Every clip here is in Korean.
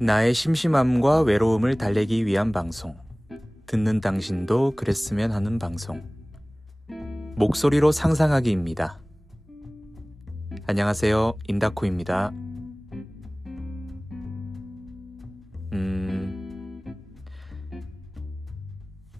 나의 심심함과 외로움을 달래기 위한 방송. 듣는 당신도 그랬으면 하는 방송. 목소리로 상상하기입니다. 안녕하세요. 인다코입니다. 음,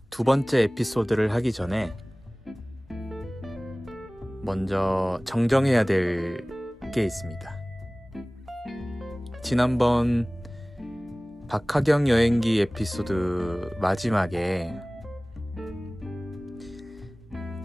두 번째 에피소드를 하기 전에 먼저 정정해야 될 게 있습니다. 지난번 박하경 여행기 에피소드 마지막에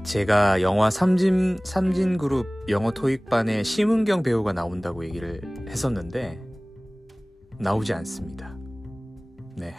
제가 영화 삼진, 삼진그룹 영어 토익반에 심은경 배우가 나온다고 얘기를 했었는데 나오지 않습니다. 네.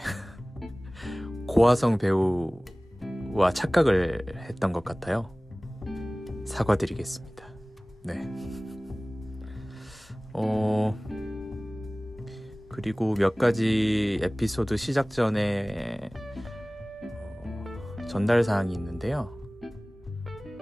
고화성 배우와 착각을 했던 것 같아요. 사과드리겠습니다. 네. 어, 그리고 몇 가지 에피소드 시작 전에 어, 전달 사항이 있는데요.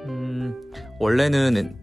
음, 원래는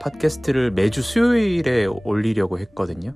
팟캐스트를 매주 수요일에 올리려고 했거든요.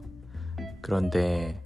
그런데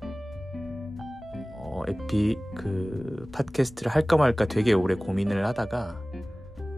어, 에피 그 팟캐스트를 할까 말까 되게 오래 고민을 하다가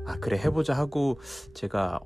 아 그래 해보자 하고 제가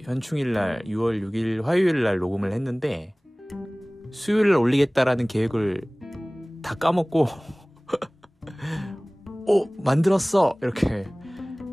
현충일 날 6월 6일 화요일 날 녹음을 했는데 수요일 날 올리겠다라는 계획을 다 까먹고 오 어, 만들었어 이렇게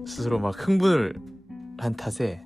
스스로 막 흥분을 한 탓에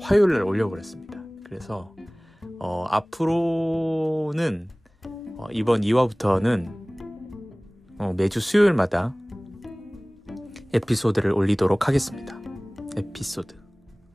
화요일 날 올려버렸습니다. 그래서 어, 앞으로는 어, 이번 2화부터는 어, 매주 수요일마다 에피소드를 올리도록 하겠습니다. 에피소드.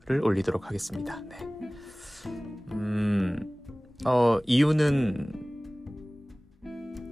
를 올리도록 하겠습니다. 네. 음, 어, 이유는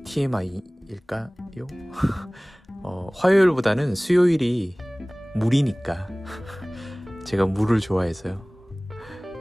TMI일까요? 어, 화요일보다는 수요일이 물이니까. 제가 물을 좋아해서요.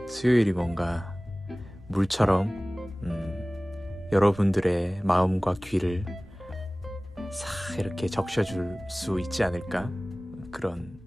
수요일이 뭔가 물처럼, 음, 여러분들의 마음과 귀를 싹 이렇게 적셔줄 수 있지 않을까? 그런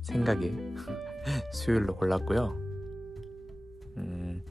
생각에 수요일로 골랐고요.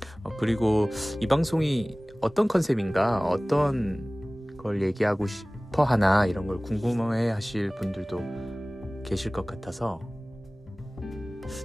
음, 어, 그리고 이 방송이 어떤 컨셉인가, 어떤 걸 얘기하고 싶어 하나, 이런 걸 궁금해 하실 분들도 계실 것 같아서,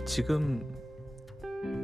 지금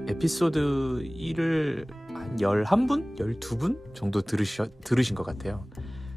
에피소드 1을 한 11분? 12분 정도 들으셔, 들으신 것 같아요.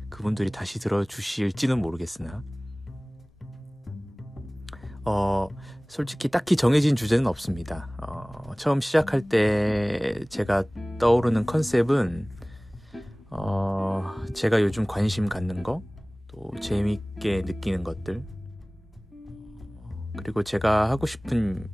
그분들이 다시 들어주실지는 모르겠으나, 어, 솔직히 딱히 정해진 주제는 없습니다. 어, 처음 시작할 때 제가 떠오르는 컨셉은 어, 제가 요즘 관심 갖는 거, 또 재미있게 느끼는 것들, 그리고 제가 하고 싶은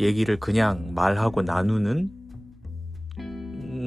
얘기를 그냥 말하고 나누는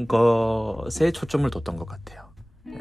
것에 초점을 뒀던 것 같아요. 네.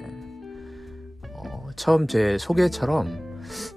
어, 처음 제 소개처럼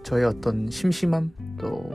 저의 어떤 심심함, 또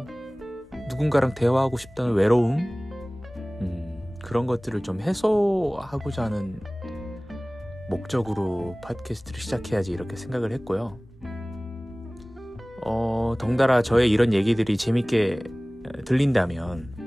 누군가랑 대화하고 싶다는 외로움 음, 그런 것들을 좀 해소하고자 하는 목적으로 팟캐스트를 시작해야지 이렇게 생각을 했고요. 어, 덩달아 저의 이런 얘기들이 재밌게 들린다면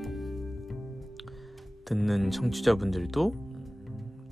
듣는 청취자분들도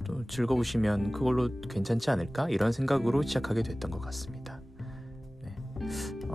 또 즐거우시면 그걸로 괜찮지 않을까 이런 생각으로 시작하게 됐던 것 같습니다.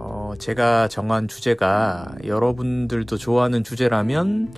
어, 제가 정한 주제가 여러분들도 좋아하는 주제라면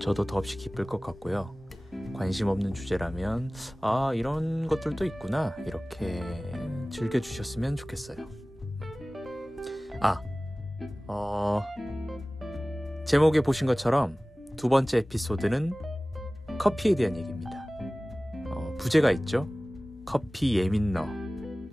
저도 더없이 기쁠 것 같고요. 관심 없는 주제라면 아 이런 것들도 있구나 이렇게 즐겨 주셨으면 좋겠어요. 아 어, 제목에 보신 것처럼 두 번째 에피소드는 커피에 대한 얘기입니다. 어, 부제가 있죠. 커피 예민너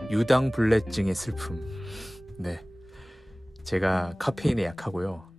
유당불내증의 슬픔. 네. 제가 카페인에 약하고요.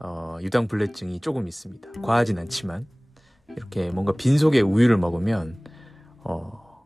어, 유당불내증이 조금 있습니다. 과하진 않지만 이렇게 뭔가 빈속에 우유를 먹으면 어,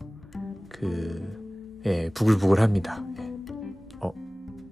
그 예, 부글부글합니다. 예. 어,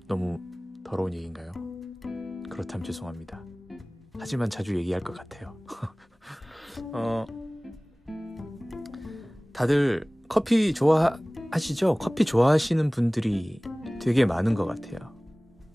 너무 더러운 얘기인가요? 그렇다면 죄송합니다. 하지만 자주 얘기할 것 같아요. 어, 다들 커피 좋아하시죠? 커피 좋아하시는 분들이 되게 많은 것 같아요.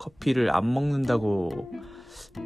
커피를 안 먹는다고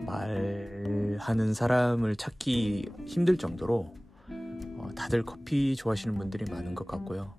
말하는 사람을 찾기 힘들 정도로 어, 다들 커피 좋아하시는 분들이 많은 것 같고요.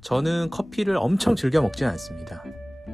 저는 커피를 엄청 즐겨 먹지는 않습니다.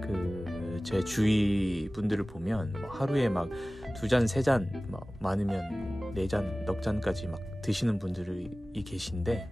그 제 주위 분들을 보면 뭐 하루에 막 두 잔, 세 잔, 막 많으면 네 잔, 넉 잔까지 막 드시는 분들이 계신데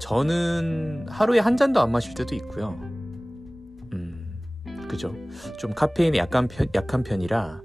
저는 하루에 한 잔도 안 마실 때도 있고요. 음, 그죠. 좀 카페인이 약간 편, 약한 편이라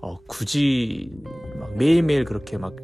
어, 굳이 막 매일매일 그렇게 막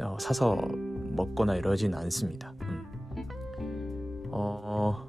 어, 사서 먹거나 이러진 않습니다. 음. 어,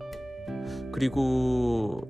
그리고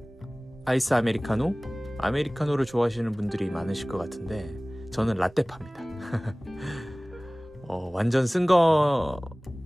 아이스 아메리카노? 아메리카노를 좋아하시는 분들이 많으실 것 같은데 저는 라떼파입니다. 어, 완전 쓴 거,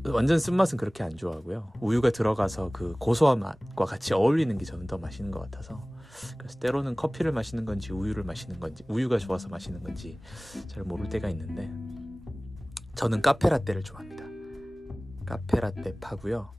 완전 쓴맛은 그렇게 안 좋아하고요. 우유가 들어가서 그 고소한 맛과 같이 어울리는 게 저는 더 맛있는 것 같아서 그래서 때로는 커피를 마시는 건지 우유를 마시는 건지 우유가 좋아서 마시는 건지 잘 모를 때가 있는데 저는 카페 라떼를 좋아합니다. 카페 라떼 파고요.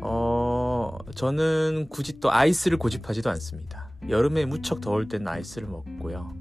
어, 저는 굳이 또 아이스를 고집하지도 않습니다. 여름에 무척 더울 때는 아이스를 먹고요.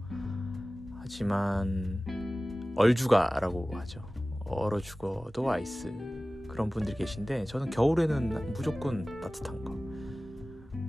하지만 얼죽아라고 하죠. 얼어 죽어도 아이스 그런 분들이 계신데 저는 겨울에는 무조건 따뜻한 거.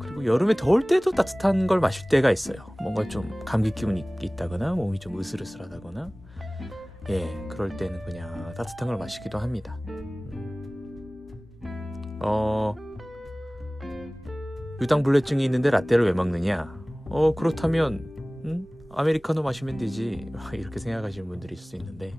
그리고 여름에 더울 때도 따뜻한 걸 마실 때가 있어요. 뭔가 좀 감기 기운이 있다거나 몸이 좀 으슬으슬하다거나 예 그럴 때는 그냥 따뜻한 걸 마시기도 합니다. 어 유당불내증이 있는데 라떼를 왜 먹느냐? 어 그렇다면 음? 아메리카노 마시면 되지 이렇게 생각하시는 분들이 있을 수 있는데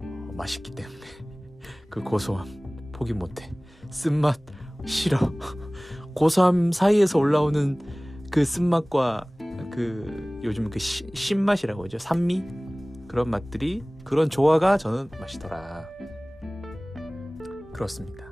어, 맛있기 때문에 그 고소함 포기 못해 쓴맛 싫어 고소함 사이에서 올라오는 그 쓴맛과 그 요즘 그 시, 신맛이라고 하죠 산미 그런 맛들이 그런 조화가 저는 맛이더라 그렇습니다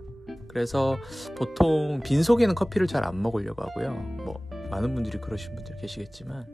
그래서 보통 빈속에는 커피를 잘 안 먹으려고 하고요. 뭐 많은 분들이 그러신 분들 계시겠지만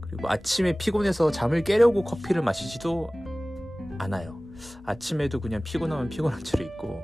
그리고 아침에 피곤해서 잠을 깨려고 커피를 마시지도 않아요. 아침에도 그냥 피곤하면 피곤한 채로 있고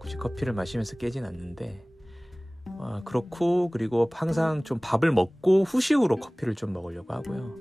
굳이 커피를 마시면서 깨진 않는데 어, 그렇고 그리고 항상 좀 밥을 먹고 후식으로 커피를 좀 먹으려고 하고요.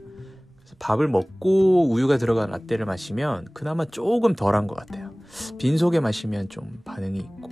그래서 밥을 먹고 우유가 들어간 라떼를 마시면 그나마 조금 덜한 것 같아요. 빈속에 마시면 좀 반응이 있고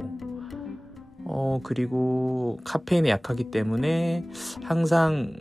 어, 그리고 카페인에 약하기 때문에 항상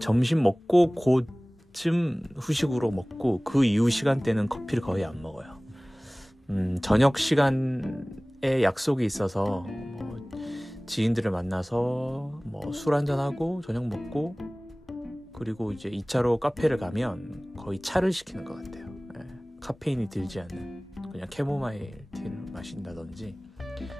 점심 먹고 곧쯤 후식으로 먹고 그 이후 시간대는 커피를 거의 안 먹어요. 음, 저녁 시간에 약속이 있어서 뭐 지인들을 만나서 뭐 술 한잔하고 저녁 먹고 그리고 이제 2차로 카페를 가면 거의 차를 시키는 것 같아요. 네, 카페인이 들지 않는 그냥 캐모마일 티를 마신다든지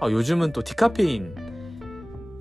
아, 요즘은 또 디카페인이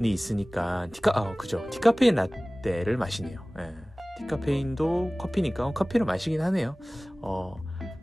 있으니까 디카 아 그죠 디카페인 라떼를 마시네요. 예. 디카페인도 커피니까 커피를 마시긴 하네요. 어,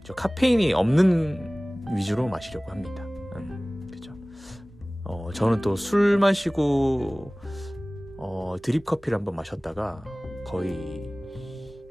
저 카페인이 없는 위주로 마시려고 합니다. 어, 저는 또 술 마시고 어, 드립 커피를 한번 마셨다가 거의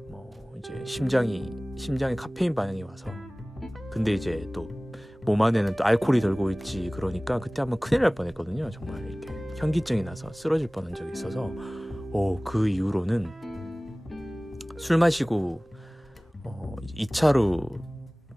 뭐 이제 심장이 심장에 카페인 반응이 와서 근데 이제 또 몸 안에는 또 알코올이 돌고 있지 그러니까 그때 한번 큰일 날 뻔했거든요. 정말 이렇게 현기증이 나서 쓰러질 뻔한 적이 있어서. 어, 그 이후로는 술 마시고 어, 2차로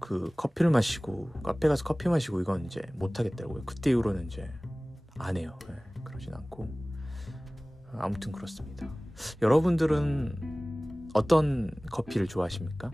그 커피를 마시고 카페 가서 커피 마시고 이건 이제 못 하겠다고요. 그때 이후로는 이제 안 해요 네, 그러진 않고 아무튼 그렇습니다 여러분들은 어떤 커피를 좋아하십니까?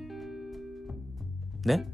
네?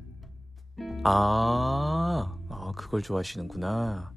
아, 아 그걸 좋아하시는구나.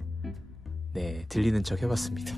네, 들리는 척 해봤습니다.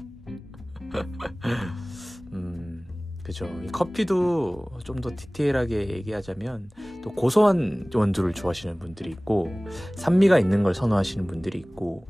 음, 그죠. 이 커피도 좀 더 디테일하게 얘기하자면 또 고소한 원두를 좋아하시는 분들이 있고 산미가 있는 걸 선호하시는 분들이 있고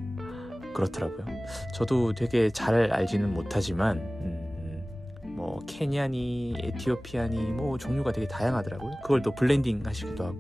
그렇더라고요. 저도 되게 잘 알지는 못하지만 음, 뭐 케냐니, 에티오피아니 뭐 종류가 되게 다양하더라고요. 그걸 또 블렌딩 하시기도 하고.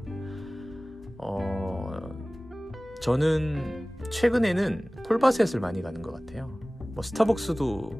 어, 저는 최근에는 폴바셋을 많이 가는 것 같아요. 뭐 스타벅스도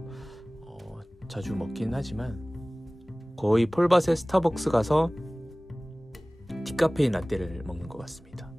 어, 자주 먹긴 하지만 거의 폴바셋 스타벅스 가서 디카페인 라떼를 먹는 것 같습니다.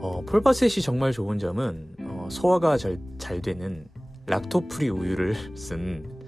어, 폴바셋이 정말 좋은 점은 어, 소화가 잘, 잘 되는 락토프리 우유를 쓴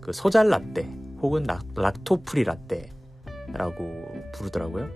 그 소잘 라떼 혹은 락, 락토프리 라떼라고 부르더라고요.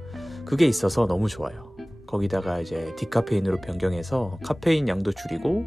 그게 있어서 너무 좋아요. 거기다가 이제 디카페인으로 변경해서 카페인 양도 줄이고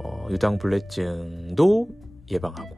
어, 유당 불내증도 예방하고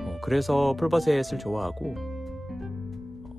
어, 그래서 폴바셋을 좋아하고 어,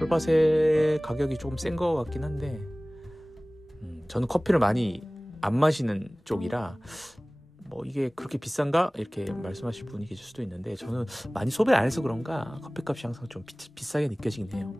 폴바셋 가격이 조금 센 것 같긴 한데 음, 저는 커피를 많이 안 마시는 쪽이라 뭐 이게 그렇게 비싼가 이렇게 말씀하실 분이 계실 수도 있는데 저는 많이 소비를 안 해서 그런가 커피값이 항상 좀 비, 비싸게 느껴지긴 해요.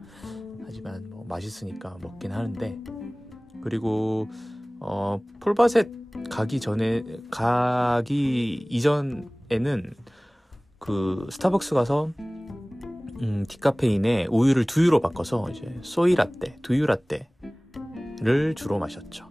하지만 뭐 맛있으니까 먹긴 하는데 그리고 어 폴바셋 가기 전에 가기 이전에는 그 스타벅스 가서 음, 디카페인에 우유를 두유로 바꿔서 이제 소이 라떼, 두유 라떼를 주로 마셨죠.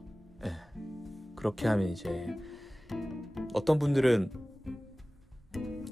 네. 그렇게 하면 이제 어떤 분들은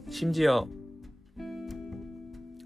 심지어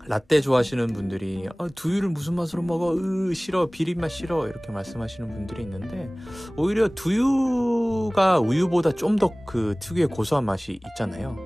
라떼 좋아하시는 분들이 아, 두유를 무슨 맛으로 먹어? 으 싫어 비린맛 싫어 이렇게 말씀하시는 분들이 있는데 오히려 두유가 우유보다 좀 더 그 특유의 고소한 맛이 있잖아요.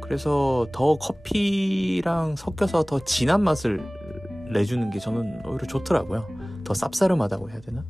그래서 더 커피랑 섞여서 더 진한 맛을 내주는 게 저는 오히려 좋더라고요. 더 쌉싸름하다고 해야 되나?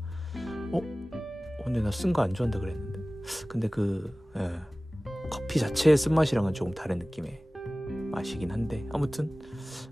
어? 근데 나 쓴 거 안 좋아한다 그랬는데. 근데 그 예, 커피 자체의 쓴맛이랑은 조금 다른 느낌의 맛이긴 한데 아무튼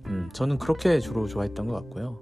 음, 저는 그렇게 주로 좋아했던 것 같고요.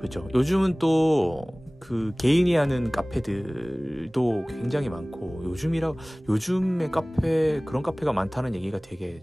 그죠. 요즘은 또 그 개인이 하는 카페들도 굉장히 많고 요즘이라 요즘에 카페 그런 카페가 많다는 얘기가 되게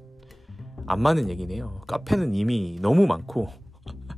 안 맞는 얘기네요. 카페는 이미 너무 많고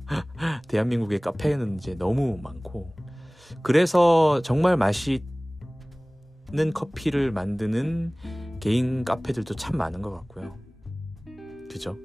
대한민국의 카페는 이제 너무 많고 그래서 정말 맛있는 커피를 만드는 개인 카페들도 참 많은 것 같고요. 그죠?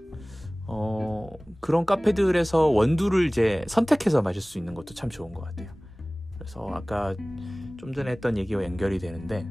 어, 그런 카페들에서 원두를 이제 선택해서 마실 수 있는 것도 참 좋은 것 같아요. 그래서 아까 좀 전에 했던 얘기와 연결이 되는데,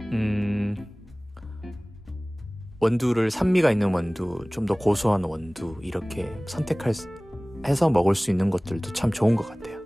음, 원두를 산미가 있는 원두, 좀 더 고소한 원두 이렇게 선택할 해서 먹을 수 있는 것들도 참 좋은 것 같아요.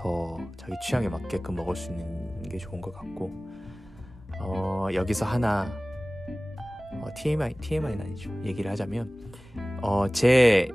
네. 더 자기 취향에 맞게끔 먹을 수 있는 게 좋은 것 같고, 어, 여기서 하나 어, TMI, TMI는 아니죠. 얘기를 하자면, 어, 제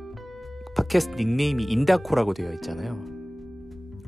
팟캐스트 닉네임이 인다코라고 되어 있잖아요.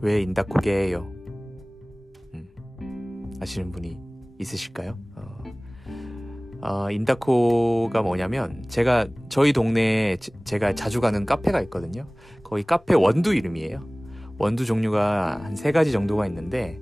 왜 인다코게예요? 음, 아시는 분이 있으실까요? 어, 어, 인다코가 뭐냐면, 제가, 저희 동네에 제, 제가 자주 가는 카페가 있거든요. 거기 카페 원두 이름이에요. 원두 종류가 한 세 가지 정도가 있는데,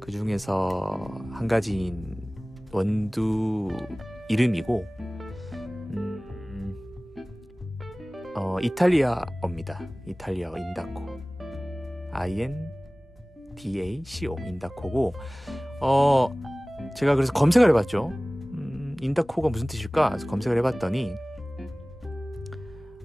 그 중에서 한 가지인 원두 이름이고 음, 어, 이탈리아어입니다. 이탈리아어 인다코 I N D A C O 인다코고 어 제가 그래서 검색을 해봤죠. 음, 인다코가 무슨 뜻일까? 검색을 해봤더니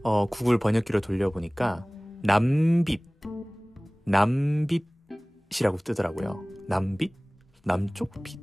어, 구글 번역기로 돌려보니까 남빛 남빛이라고 뜨더라고요. 남빛 남쪽 빛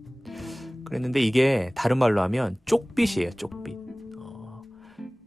그랬는데 이게 다른 말로 하면 쪽빛이에요. 쪽빛. 어,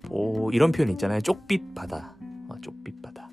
뭐 이런 표현 있잖아요. 쪽빛 바다. 어, 쪽빛 바다.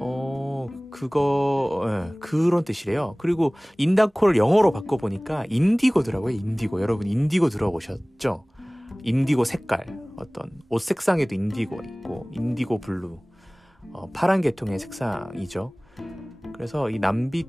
어 그거 예, 그런 뜻이래요. 그리고 indaco를 영어로 바꿔보니까 인디고더라고요. 인디고. 여러분 인디고 들어보셨죠? 인디고 색깔 어떤 옷 색상에도 인디고가 있고 indigo blue 어, 파란 계통의 색상이죠. 그래서 이 남빛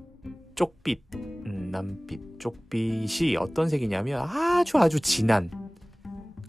쪽빛 남빛, 쪽빛이 어떤 색이냐면 아주 아주 진한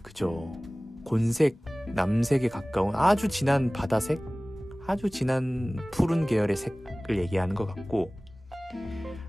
그죠 곤색, 남색에 가까운 아주 진한 바다색, 아주 진한 푸른 계열의 색을 얘기하는 것 같고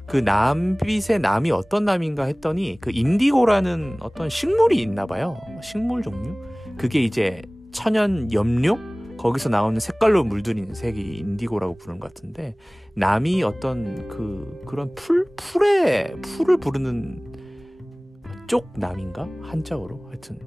그 남빛의 남이 어떤 남인가 했더니 그 인디고라는 어떤 식물이 있나 봐요. 식물 종류. 그게 이제 천연 염료 거기서 나오는 색깔로 물들인 색이 인디고라고 부르는 것 같은데 남이 어떤 그 그런 풀 풀에 풀을 부르는 쪽 남인가 한자어로 하여튼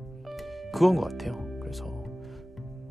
그건 것 같아요. 그래서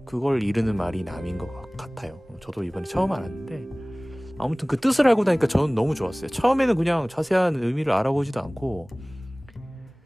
그걸 이르는 말이 남인 것 같아요. 저도 이번에 처음 알았는데 아무튼 그 뜻을 알고 나니까 저는 너무 좋았어요. 처음에는 그냥 자세한 의미를 알아보지도 않고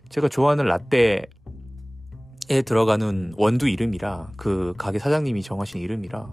제가 좋아하는 라떼 에 들어가는 원두 이름이라 그 가게 사장님이 정하신 이름이라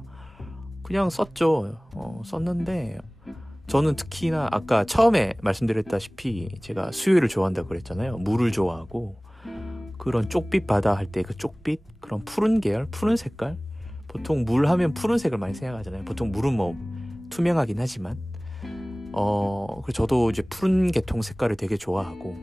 그냥 썼죠. 어, 썼는데 저는 특히나 아까 처음에 말씀드렸다시피 제가 수요일을 좋아한다고 그랬잖아요. 물을 좋아하고 그런 쪽빛 바다 할 때 그 쪽빛 그런 푸른 계열, 푸른 색깔 보통 물 하면 푸른색을 많이 생각하잖아요. 보통 물은 뭐 투명하긴 하지만 어 그래서 저도 이제 푸른 계통 색깔을 되게 좋아하고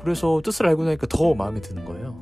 그래서 뜻을 알고 나니까 더 마음에 드는 거예요.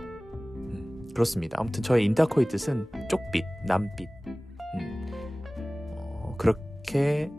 음, 그렇습니다. 아무튼 저의 인다코의 뜻은 쪽빛, 남빛. 음, 어, 그렇게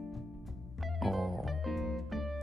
어,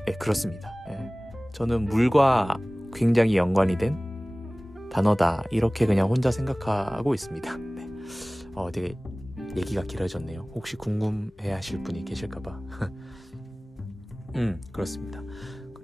예, 그렇습니다. 예. 저는 물과 굉장히 연관이 된 단어다 이렇게 그냥 혼자 생각하고 있습니다. 네. 어, 되게 얘기가 길어졌네요. 혹시 궁금해하실 분이 계실까봐. 음, 그렇습니다.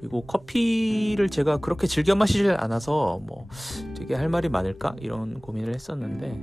그리고 커피를 제가 그렇게 즐겨 마시질 않아서 뭐 되게 할 말이 많을까 이런 고민을 했었는데,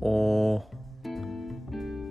어,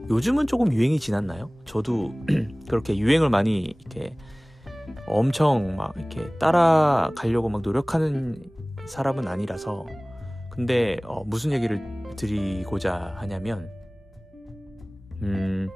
요즘은 조금 유행이 지났나요? 저도 그렇게 유행을 많이 이렇게 엄청 막 이렇게 따라가려고 막 노력하는 사람은 아니라서 근데 어, 무슨 얘기를 드리고자 하냐면 음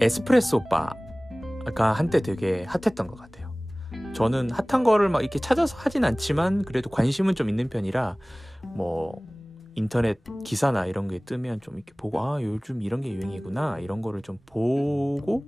에스프레소 바가 한때 되게 핫했던 것 같아요. 저는 핫한 거를 막 이렇게 찾아서 하진 않지만 그래도 관심은 좀 있는 편이라 뭐 인터넷 기사나 이런 게 뜨면 좀 이렇게 보고 아 요즘 이런 게 유행이구나 이런 거를 좀 보고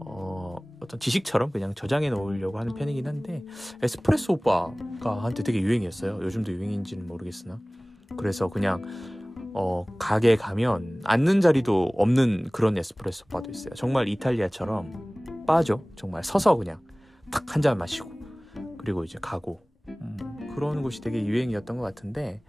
어 어떤 지식처럼 그냥 저장해 놓으려고 하는 편이긴 한데 에스프레소 바가 한테 되게 유행이었어요. 요즘도 유행인지는 모르겠으나. 그래서 그냥 어 가게 가면 앉는 자리도 없는 그런 에스프레소 바도 있어요. 정말 이탈리아처럼 빠죠 정말 서서 그냥 탁 한 잔 마시고 그리고 이제 가고 음, 그런 곳이 되게 유행이었던 것 같은데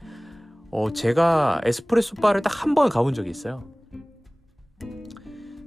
어, 제가 에스프레소 바를 딱 한 번 가본 적이 있어요.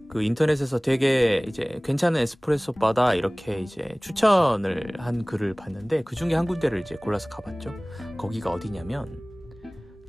그 인터넷에서 되게 이제 괜찮은 에스프레소 바다 이렇게 이제 추천을 한 글을 봤는데 그 중에 한 군데를 이제 골라서 가봤죠. 거기가 어디냐면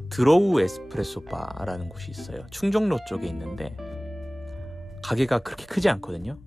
드로우 에스프레소 바라는 곳이 있어요. 충정로 쪽에 있는데 가게가 그렇게 크지 않거든요.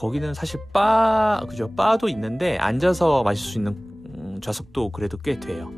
거기는 사실 바 그죠 바도 있는데 앉아서 마실 수 있는 음, 좌석도 그래도 꽤 돼요.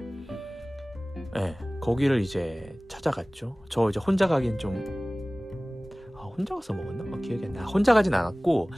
예. 네. 거기를 이제 찾아갔죠. 저 이제 혼자 가긴 좀 아, 혼자 가서 먹었나? 어, 기억이 안 나. 혼자 가진 않았고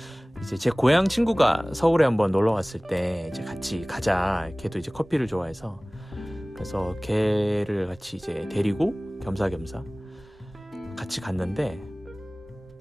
이제 제 고향 친구가 서울에 한번 놀러 왔을 때 이제 같이 가자. 걔도 이제 커피를 좋아해서 그래서 걔를 같이 이제 데리고 겸사겸사 같이 갔는데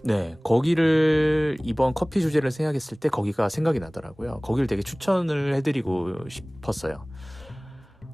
네 거기를 이번 커피 주제를 생각했을 때 거기가 생각이 나더라고요. 거기를 되게 추천을 해드리고 싶었어요.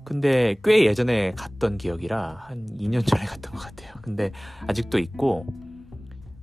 근데 꽤 예전에 갔던 기억이라 한 2년 전에 갔던 것 같아요. 근데 아직도 있고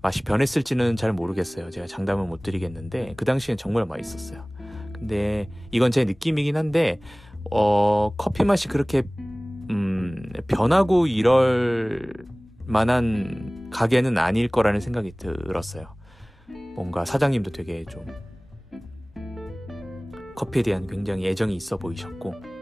맛이 변했을지는 잘 모르겠어요. 제가 장담은 못 드리겠는데 그 당시엔 정말 맛있었어요. 근데 이건 제 느낌이긴 한데 어, 커피 맛이 그렇게 음, 변하고 이럴 만한 가게는 아닐 거라는 생각이 들었어요. 뭔가 사장님도 되게 좀 커피에 대한 굉장히 애정이 있어 보이셨고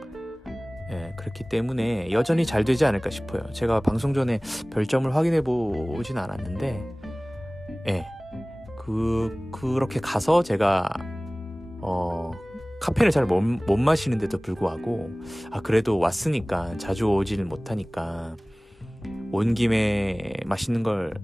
예, 그렇기 때문에 여전히 잘 되지 않을까 싶어요. 제가 방송 전에 별점을 확인해 보진 않았는데, 예, 그, 그렇게 가서 제가, 어, 카페를 잘못 마시는데도 불구하고, 아, 그래도 왔으니까 자주 오지는 못하니까, 온 김에 맛있는 걸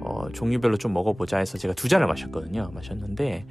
어, 종류별로 좀 먹어보자 해서 제가 두 잔을 마셨거든요. 마셨는데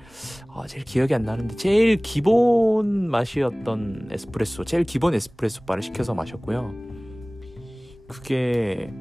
어, 제일 기억이 안 나는데 제일 기본 맛이었던 에스프레소, 제일 기본 에스프레소 바를 시켜서 마셨고요. 그게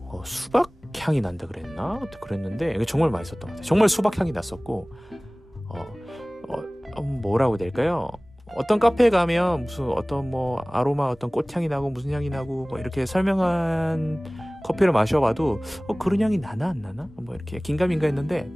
어, 수박 향이 난다 그랬나? 그랬는데 정말 맛있었던 것 같아요. 정말 수박 향이 났었고 어, 어, 어 뭐라고 될까요? 어떤 카페에 가면 무슨 어떤 뭐 아로마 어떤 꽃향이 나고 무슨 향이 나고 뭐 이렇게 설명한 커피를 마셔봐도 어 그런 향이 나나 안 나나 뭐 이렇게 긴가민가 했는데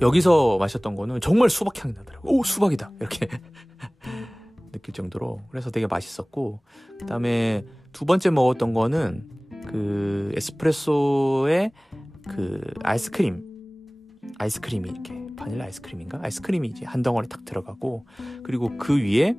여기서 마셨던 거는 정말 수박 향이 나더라고. 오 수박이다 이렇게 느낄 정도로 그래서 되게 맛있었고 그다음에 두 번째 먹었던 거는 그 에스프레소에 그 아이스크림 아이스크림이 이렇게 바닐라 아이스크림인가? 아이스크림이 이제 한 덩어리 탁 들어가고 그리고 그 위에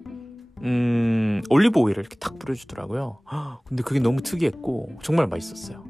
음, 올리브 오일을 이렇게 탁 뿌려주더라고요. 근데 그게 너무 특이했고 정말 맛있었어요.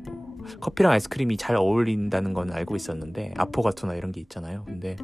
커피랑 아이스크림이 잘 어울린다는 건 알고 있었는데 아포가토나 이런 게 있잖아요. 근데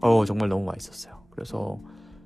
어 정말 너무 맛있었어요. 그래서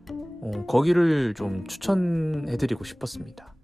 어, 거기를 좀 추천해드리고 싶었습니다.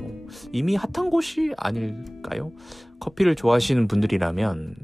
어, 이미 핫한 곳이 아닐까요? 커피를 좋아하시는 분들이라면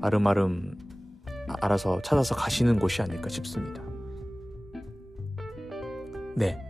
아름아름 알아서 찾아서 가시는 곳이 아닐까 싶습니다. 네.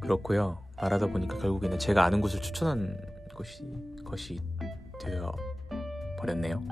그렇고요. 말하다 보니까 결국에는 제가 아는 곳을 추천한 것이 것이 되어 버렸네요.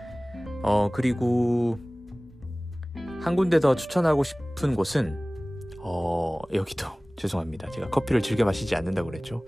어, 그리고 한 군데 더 추천하고 싶은 곳은 어, 여기도 죄송합니다. 제가 커피를 즐겨 마시지 않는다고 그랬죠.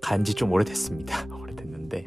간지 좀 오래됐습니다. 오래됐는데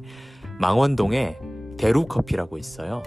망원동에 대루 커피라고 있어요.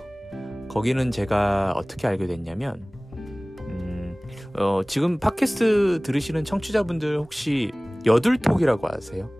거기는 제가 어떻게 알게 됐냐면 음, 어, 지금 팟캐스트 들으시는 청취자분들 혹시 여둘톡이라고 아세요?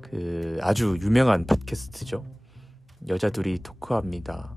그 아주 유명한 팟캐스트죠. 여자들이 토크합니다.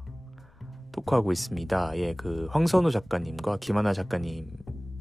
토크하고 있습니다. 예, 그 황선우 작가님과 김하나 작가님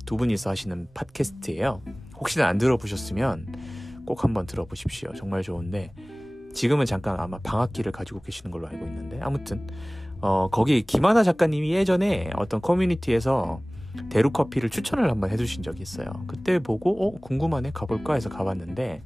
두 분이서 하시는 팟캐스트예요. 혹시나 안 들어보셨으면 꼭 한번 들어보십시오. 정말 좋은데 지금은 잠깐 아마 방학기를 가지고 계시는 걸로 알고 있는데 아무튼 어, 거기 김하나 작가님이 예전에 어떤 커뮤니티에서 대루 커피를 추천을 한번 해주신 적이 있어요. 그때 보고 어 궁금하네 가볼까 해서 가봤는데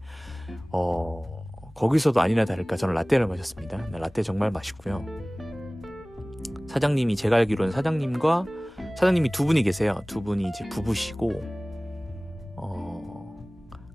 어 거기서도 아니나 다를까 저는 라떼를 마셨습니다. 라떼 정말 맛있고요. 사장님이 제가 알기로는 사장님과 사장님이 두 분이 계세요. 두 분이 이제 부부시고 어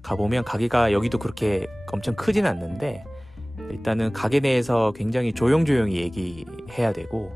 가보면 가게가 여기도 그렇게 엄청 크진 않는데 일단은 가게 내에서 굉장히 조용조용히 얘기해야 되고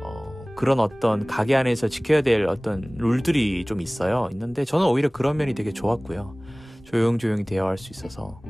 어, 그런 어떤 가게 안에서 지켜야 될 어떤 룰들이 좀 있어요. 있는데 저는 오히려 그런 면이 되게 좋았고요. 조용조용히 대화할 수 있어서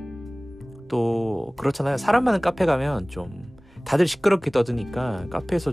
또 그렇잖아요. 사람 많은 카페 가면 좀 다들 시끄럽게 떠드니까 카페에서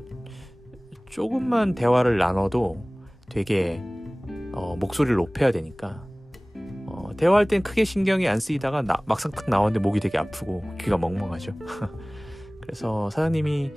조금만 대화를 나눠도 되게 어, 목소리를 높여야 되니까 대화할 땐 크게 신경이 안 쓰이다가 나, 막상 딱 나왔는데 목이 되게 아프고 귀가 멍멍하죠. 그래서 사장님이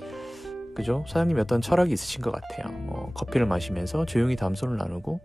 그죠? 사장님이 어떤 철학이 있으신 것 같아요. 어, 커피를 마시면서 조용히 담소를 나누고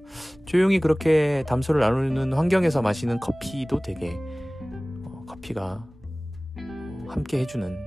조용히 그렇게 담소를 나누는 환경에서 마시는 커피도 되게 어, 커피가 어, 함께 해주는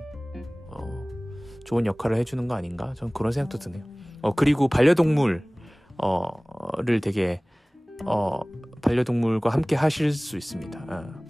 어, 좋은 역할을 해주는 거 아닌가? 저는 그런 생각도 드네요. 어, 그리고 반려동물을 되게 어, 반려동물과 함께 하실 수 있습니다. 어.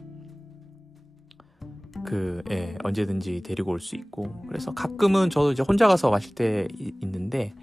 그 예, 언제든지 데리고 올 수 있고 그래서 가끔은 저도 이제 혼자 가서 마실 때 있는데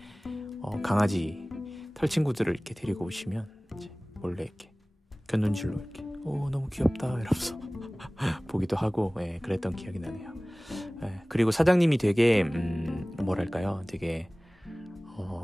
어, 강아지 털 친구들을 이렇게 데리고 오시면 이제 몰래 이렇게 견눈질로 이렇게 오 너무 귀엽다 이러면서 보기도 하고 예, 그랬던 기억이 나네요. 예, 그리고 사장님이 되게 음, 뭐랄까요, 되게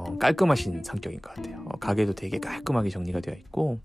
어, 깔끔하신 성격인 것 같아요. 어, 가게도 되게 깔끔하게 정리가 되어 있고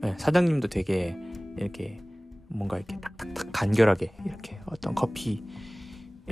네, 사장님도 되게 이렇게 뭔가 이렇게 탁탁탁 간결하게 이렇게 어떤 커피에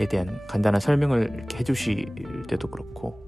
대한 간단한 설명을 이렇게 해주실 때도 그렇고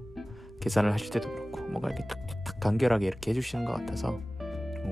계산을 하실 때도 그렇고 뭔가 이렇게 탁탁탁 간결하게 이렇게 해주시는 것 같아서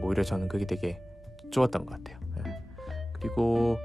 오히려 저는 그게 되게 좋았던 것 같아요. 네. 그리고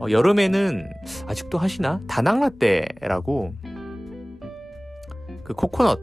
어, 여름에는 아직도 하시나 다낭라떼라고 그 코코넛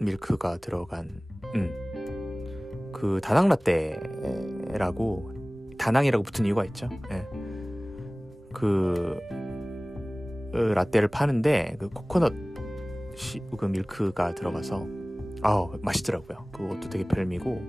밀크가 들어간 음, 그 다낭 라떼라고 다낭이라고 붙은 이유가 있죠. 예. 그 어, 라떼를 파는데 그 코코넛 시, 그 밀크가 들어가서 아 맛있더라고요. 그것도 되게 별미고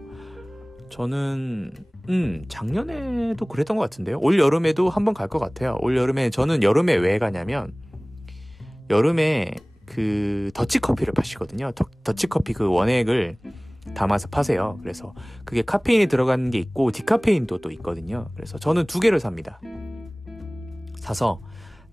저는 음 작년에도 그랬던 것 같은데요. 올 여름에도 한번 갈 것 같아요. 올 여름에 저는 여름에 왜 가냐면 여름에 그 더치 커피를 파시거든요. 더, 치 커피 그 원액을 담아서 파세요. 그래서 그게 카페인이 들어가는 게 있고 디카페인도 또 있거든요. 그래서 저는 두 개를 삽니다. 사서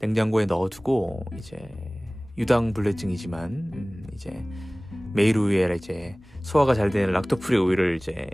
냉장고에 넣어두고 이제 유당불내증이지만 음, 이제 매일 우유에 이제 소화가 잘 되는 락토프리 우유를 이제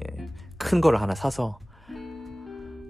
큰 거를 하나 사서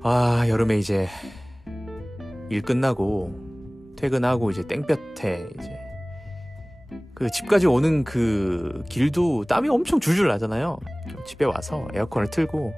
아 여름에 이제 일 끝나고 퇴근하고 이제 땡볕에 이제 그 집까지 오는 그 길도 땀이 엄청 줄줄 나잖아요. 집에 와서 에어컨을 틀고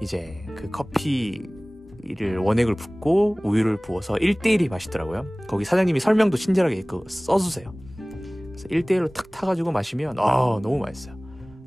이제 그 커피를 원액을 붓고 우유를 부어서 1대1이 맛있더라고요. 거기 사장님이 설명도 친절하게 그 써주세요. 그래서 1대1로 탁 타가지고 마시면 아 너무 맛있어요.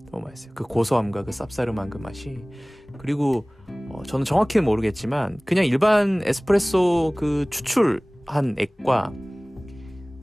너무 맛있어요. 그 고소함과 그 쌉싸름한 그 맛이 그리고 어, 저는 정확히는 모르겠지만 그냥 일반 에스프레소 그 추출한 액과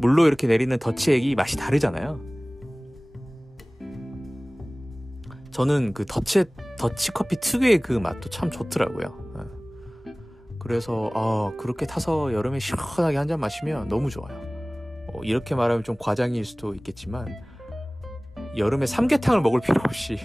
물로 이렇게 내리는 더치액이 맛이 다르잖아요. 저는 그 더치 더치 커피 특유의 그 맛도 참 좋더라고요. 예. 그래서 아 그렇게 타서 여름에 시원하게 한 잔 마시면 너무 좋아요. 어, 이렇게 말하면 좀 과장일 수도 있겠지만 여름에 삼계탕을 먹을 필요 없이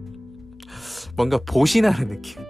뭔가 보신하는 느낌.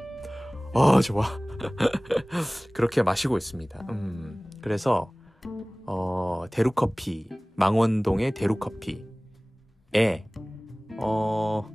아 좋아. 그렇게 마시고 있습니다. 음, 그래서 어, 대루커피, 망원동의 대루커피에, 어,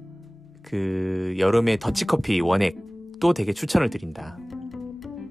그, 여름의 더치커피 원액도 되게 추천을 드린다.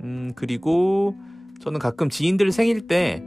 음, 그리고 저는 가끔 지인들 생일 때,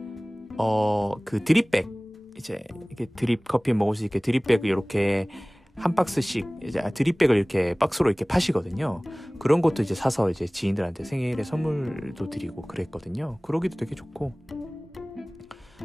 어, 그 드립백, 이제, 이렇게 드립 커피 먹을 수 있게 드립백을 이렇게 한 박스씩 이제 드립백을 이렇게 박스로 이렇게 파시거든요. 그런 것도 이제 사서 이제 지인들한테 생일에 선물도 드리고 그랬거든요. 그러기도 되게 좋고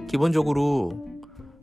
기본적으로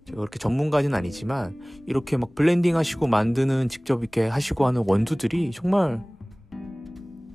제가 그렇게 전문가는 아니지만 이렇게 막 블렌딩 하시고 만드는 직접 이렇게 하시고 하는 원두들이 정말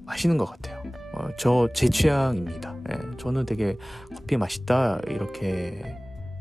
맛있는 것 같아요. 어, 저제 취향입니다. 예, 저는 되게 커피 맛있다 이렇게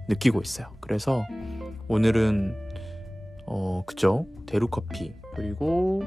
느끼고 있어요. 그래서 오늘은 어 그죠 대루커피 그리고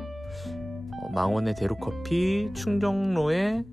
어, 망원의 대루커피 충정로의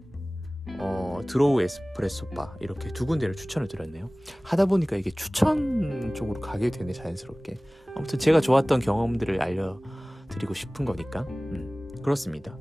어, 드로우 에스프레소 바 이렇게 두 군데를 추천을 드렸네요. 하다 보니까 이게 추천 쪽으로 가게 되네 자연스럽게. 아무튼 제가 좋았던 경험들을 알려드리고 싶은 거니까 음, 그렇습니다.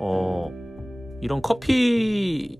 어, 이런 커피에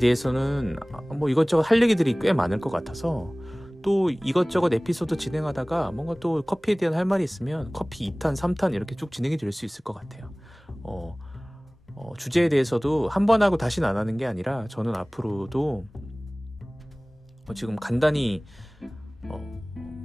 대해서는 뭐 이것저것 할 얘기들이 꽤 많을 것 같아서 또 이것저것 에피소드 진행하다가 뭔가 또 커피에 대한 할 말이 있으면 커피 2탄, 3탄 이렇게 쭉 진행이 될 수 있을 것 같아요. 어, 어, 주제에 대해서도 한 번 하고 다시는 안 하는 게 아니라 저는 앞으로도 어, 지금 간단히 어,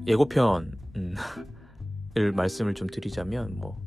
예고편을 음, 말씀을 좀 드리자면 뭐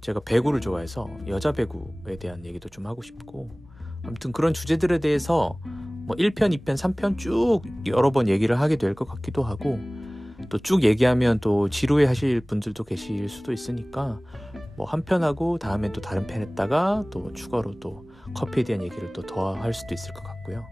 제가 배구를 좋아해서 여자 배구에 대한 얘기도 좀 하고 싶고 아무튼 그런 주제들에 대해서 뭐 1편, 2편, 3편 쭉 여러 번 얘기를 하게 될 것 같기도 하고 또 쭉 얘기하면 또 지루해 하실 분들도 계실 수도 있으니까 뭐 한 편 하고 다음에 또 다른 편 했다가 또 추가로 또 커피에 대한 얘기를 또 더 할 수도 있을 것 같고요.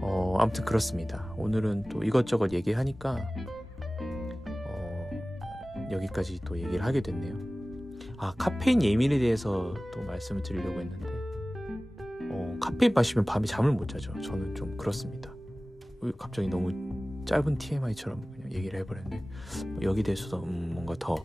어, 아무튼 그렇습니다. 오늘은 또 이것저것 얘기하니까 어, 여기까지 또 얘기를 하게 됐네요. 아, 카페인 예민에 대해서 또 말씀을 드리려고 했는데 어, 카페인 마시면 밤에 잠을 못 자죠. 저는 좀 그렇습니다. 갑자기 너무 짧은 TMI처럼 그냥 얘기를 해버렸는데 뭐 여기 대해서도 음, 뭔가 더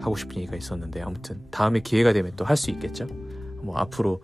하고 싶은 얘기가 있었는데 아무튼 다음에 기회가 되면 또 할 수 있겠죠. 뭐 앞으로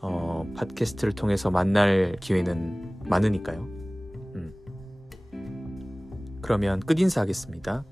어, 팟캐스트를 통해서 만날 기회는 많으니까요. 음. 그러면 끝 인사하겠습니다.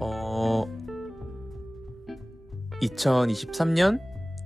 어, 2023년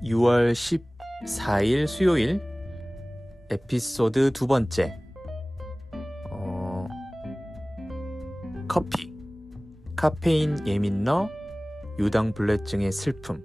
6월 10 4일 수요일 에피소드 두 번째 어, 커피 카페인 예민러 유당 불내증의 슬픔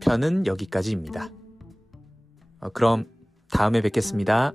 편은 여기까지입니다. 어, 그럼 다음에 뵙겠습니다.